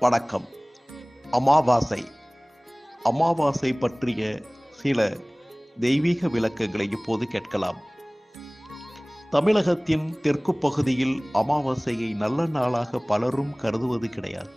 வணக்கம் அமாவாசை. அமாவாசை பற்றிய சில தெய்வீக விளக்கங்களை இப்போது கேட்கலாம். தமிழகத்தின் தெற்கு பகுதியில் அமாவாசையை நல்ல நாளாக பலரும் கருதுவது கிடையாது.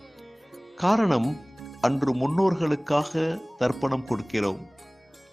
காரணம் அன்று முன்னோர்களுக்காக தர்ப்பணம் கொடுக்கிறோம்.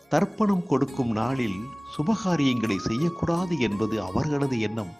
தர்ப்பணம் கொடுக்கும் நாளில் சுபகாரியங்களை செய்யக்கூடாது என்பது அவர்களது எண்ணம்.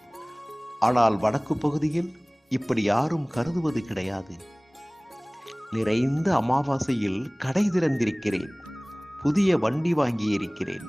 ஆனால் வடக்கு பகுதியில் இப்படி யாரும் கருதுவது கிடையாது. நிறைந்த அமாவாசையில் கடை திறந்திருக்கிறேன். புதிய வண்டி வாங்கியிருக்கிறேன்.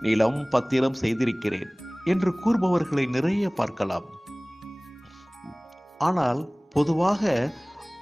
நிலம் பத்திரம் செய்திருக்கிறேன் என்று கூறுபவர்களை நிறைய பார்க்கலாம். ஆனால் பொதுவாக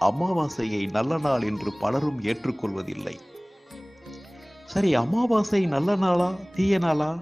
அமாவாசையை நல்ல நாள் என்று பலரும் ஏற்றுக்கொள்வதில்லை. சரி அமாவாசை நல்ல நாளா தீய நாளா?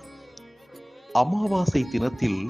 அமாவாசை தினத்தில்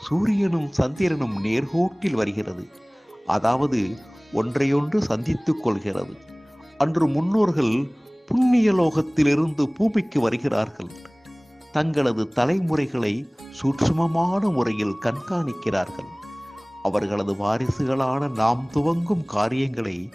சூரியனும் சந்திரனும் நேர்கோட்டில் வருகிறது. அதாவது ஒன்றையொன்று சந்தித்துக் கொள்கிறது. அன்று முன்னோர்கள் புண்ணிய லோகத்திலிருந்து பூமிக்கு வருகிறார்கள். தங்களது தலைமுறைகளை சூட்சுமமான முறையில் கண்காணிக்கிறார்கள். அவர்களது வாரிசுகளான நாம் துவங்கும் காரியங்களை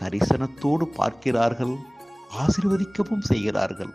கரிசனத்தோடு பார்க்கிறார்கள் ஆசிர்வதிக்கவும் செய்கிறார்கள்.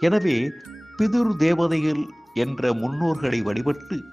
எனவே பிதுர் தேவதைகள் என்ற முன்னோர்களை வழிபட்டு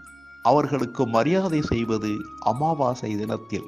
அவர்களுக்கு மரியாதை செய்வது அமாவாசை தினத்தில்.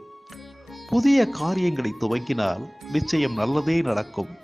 புதிய காரியங்களை துவங்கினால் நிச்சயம் நல்லதே நடக்கும்.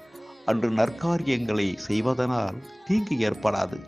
அன்று நற்காரியங்களை செய்வதனால் தீங்கு ஏற்படாது.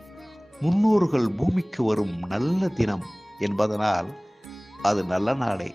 முன்னோர்கள் பூமிக்கு வரும் நல்ல தினம் என்பதனால் அது நல்ல நாளே.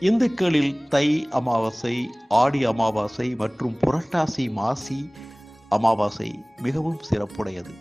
இந்துக்களில் தை அமாவாசை ஆடி அமாவாசை மற்றும் புரட்டாசி மாசி அமாவாசை மிகவும் சிறப்புடையது.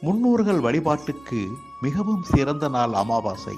முன்னோர்கள் வழிபாட்டுக்கு மிகவும் சிறந்த நாள் அமாவாசை.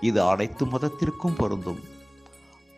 இது அனைத்து மதத்திற்கும் பொருந்தும்.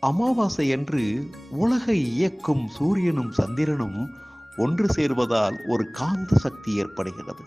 அமாவாசை என்று உலகை இயக்கும் சூரியனும் சந்திரனும் ஒன்று சேர்வதால் ஒரு காந்த சக்தி ஏற்படுகிறது.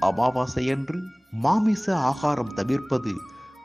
அமாவாசையன்று மாமிச ஆகாரம் தவிர்ப்பது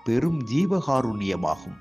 பெரும் ஜீவகாருண்யமாகும்.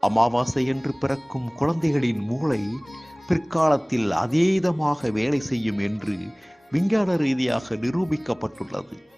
அமாவாசையன்று பிறக்கும் குழந்தைகளின் மூளை பிற்காலத்தில் அதீதமாக வேலை செய்யும் என்று விஞ்ஞான ரீதியாக நிரூபிக்கப்பட்டுள்ளது.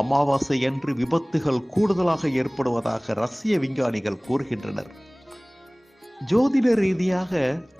அமாவாசையன்று விபத்துகள் கூடுதலாக ஏற்படுவதாக ரஷ்ய விஞ்ஞானிகள் கூறுகின்றனர். ஜோதிட ரீதியாக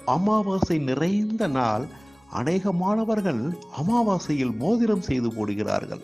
அமாவாசை நிறைந்த நாள் அநேகமானவர்கள் அமாவாசையில் மோதிரம் செய்து போடுகிறார்கள்.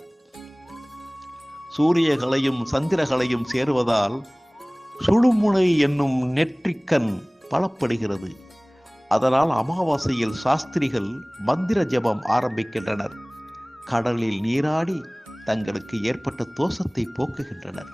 சூரியகளையும் சந்திரகளையும் சேருவதால் சுழுமுனை என்னும் நெற்றிக்கண் பலப்படுகிறது. அதனால் அமாவாசையில் சாஸ்திரிகள் மந்திர ஜபம் ஆரம்பிக்கின்றனர். கடலில் நீராடி தங்களுக்கு ஏற்பட்ட தோஷத்தை போக்குகின்றனர்.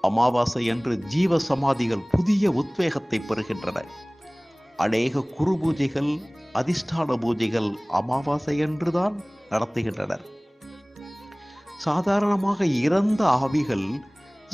அமாவாசை அன்று ஜீவ சமாதிகள் புதிய உத்வேகத்தை பெறுகின்றன. அநேக குரு பூஜைகள் அதிஷ்டான பூஜைகள் அமாவாசை என்றுதான் நடத்துகின்றனர். சாதாரணமாக இறந்த ஆவிகள்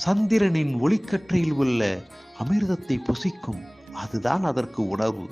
சந்திரனின் ஒளிக்கற்றையில் உள்ள அமிர்தத்தை புசிக்கும் அதுதான் அதற்கு உணர்வு.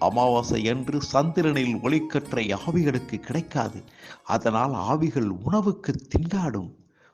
அமாவாசை அன்று சந்திரனில் ஒளிக்கற்றை ஆவிகளுக்கு கிடைக்காது. அதனால் ஆவிகள் உணவுக்கு திண்டாடும்.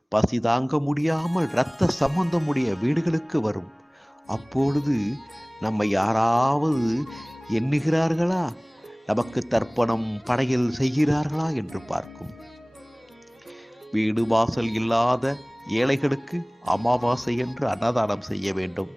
பசி தாங்க முடியாமல் இரத்த சம்பந்தமுடைய வீடுகளுக்கு வரும். அப்பொழுது நம்மை யாராவது எண்ணுகிறார்களா? நமக்கு தர்ப்பணம் படையல் செய்கிறார்களா என்று பார்க்கும். வீடு வாசல் இல்லாத ஏழைகளுக்கு அமாவாசை என்று அன்னதானம் செய்ய வேண்டும்.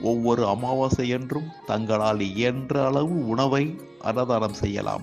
ஒவ்வொரு அமாவாசை என்றும் தங்களால் இயன்ற அளவு உணவை அன்னதானம் செய்யலாம்.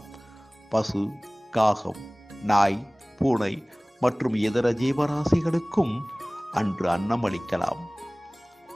பசு காகம் நாய் பூனை மற்றும் இதர ஜீவராசிகளுக்கும் அன்று அன்னம் அளிக்கலாம்.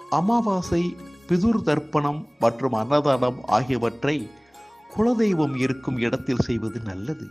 அமாவாசை பிதுர் தர்ப்பணம் மற்றும் அன்னதானம் ஆகியவற்றை குலதெய்வம் இருக்கும் இடத்தில் செய்வது நல்லது.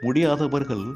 முடியாதவர்கள்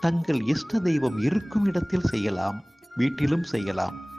தங்கள் இஷ்ட தெய்வம் இருக்கும் இடத்தில் செய்யலாம் வீட்டிலும் செய்யலாம்.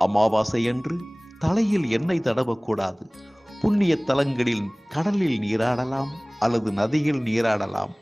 அமாவாசையன்று தலையில் எண்ணெய் தடவக்கூடாது. புண்ணிய தலங்களில் கடலில் நீராடலாம் அல்லது நதியில் நீராடலாம்.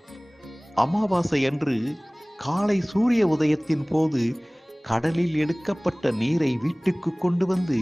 அமாவாசையன்று காலை சூரிய உதயத்தின் போது கடலில் எடுக்கப்பட்ட நீரை வீட்டுக்கு கொண்டு வந்து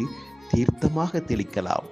தீர்த்தமாக தெளிக்கலாம்.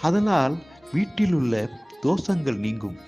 அதனால் வீட்டில் உள்ள தோஷங்கள் நீங்கும்.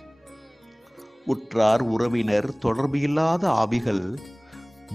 உற்றார் உறவினர் தொடர்பு இல்லாத ஆவிகள்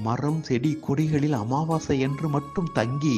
மரம் செடி கொடிகளில் அமாவாசை என்று மட்டும் தங்கி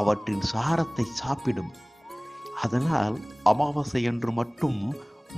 அவற்றின் சாரத்தை சாப்பிடும். அதனால் அமாவாசை என்று மட்டும்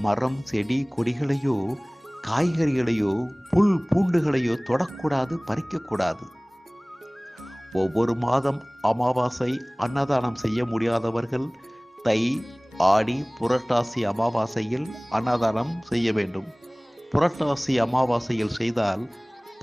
மரம் செடி கொடிகளையோ காய்கறிகளையோ புல் பூண்டுகளையோ தொடக்கூடாது பறிக்கக்கூடாது. ஒவ்வொரு மாதம் அமாவாசை அன்னதானம் செய்ய முடியாதவர்கள் தை ஆடி புரட்டாசி அமாவாசையில் அன்னதானம் செய்ய வேண்டும். புரட்டாசி அமாவாசையில் செய்தால்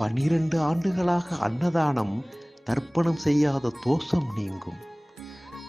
பன்னிரண்டு ஆண்டுகளாக அன்னதானம் தர்ப்பணம் செய்யாத தோஷம் நீங்கும்.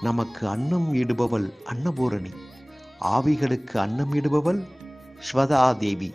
நமக்கு அன்னம் இடுபவள் அன்னபூரணி. ஆவிகளுக்கு அன்னம் இடுபவள் ஸ்வதா தேவி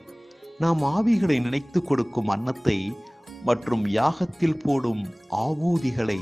நாம் ஆவிகளை நினைத்து கொடுக்கும் அன்னத்தை மற்றும் யாகத்தில் போடும் ஆவூதிகளை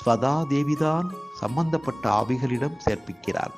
ஸ்வதா தேவிதான் சம்பந்தப்பட்ட ஆவிகளிடம் சேர்ப்பிக்கிறார்.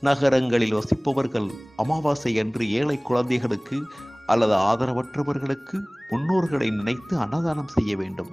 நகரங்களில் வசிப்பவர்கள் அமாவாசை அன்று ஏழை குழந்தைகளுக்கு அல்லது ஆதரவற்றவர்களுக்கு முன்னோர்களை நினைத்து அன்னதானம் செய்ய வேண்டும்.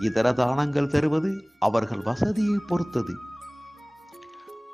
இதர தானங்கள் தருவது அவர்கள் வசதியை பொறுத்தது.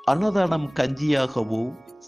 அன்னதானம் கஞ்சியாகவோ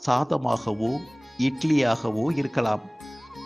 சாதமாகவோ இட்லியாகவோ இருக்கலாம்.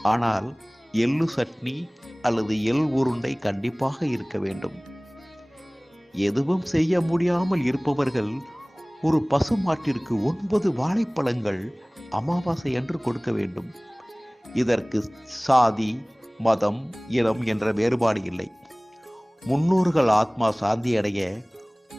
ஆனால் எள்ளு சட்னி அல்லது எள் உருண்டை கண்டிப்பாக இருக்க வேண்டும். எதுவும் செய்ய முடியாமல் இருப்பவர்கள் ஒரு பசுமாட்டிற்கு ஒன்பது வாழைப்பழங்கள் அமாவாசை அன்று கொடுக்க வேண்டும். இதற்கு சாதி மதம் இனம் என்ற வேறுபாடு இல்லை. முன்னோர்கள் ஆத்மா சாந்தி அடைய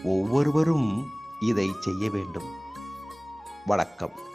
ஒவ்வொருவரும் இதை செய்ய வேண்டும். வணக்கம்.